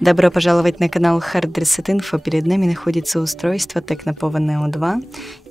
Добро пожаловать на канал Hard Reset Info. Перед нами находится устройство Tecnopova Neo 2.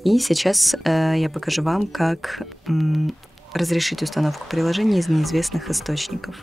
И сейчас э, я покажу вам, как м, разрешить установку приложения из неизвестных источников.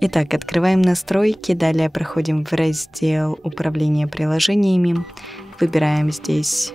Итак, открываем настройки, далее проходим в раздел управления приложениями, выбираем здесь,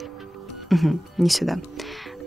угу, не сюда,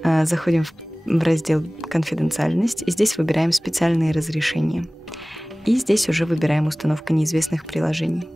э, заходим в в раздел «Конфиденциальность», и здесь выбираем специальные разрешения. И здесь уже выбираем установку неизвестных приложений.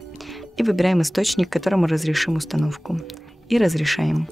И выбираем источник, которому разрешим установку. И разрешаем.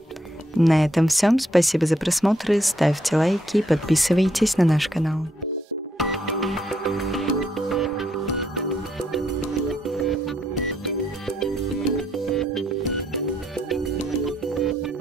На этом все. Спасибо за просмотр. Ставьте лайки и подписывайтесь на наш канал.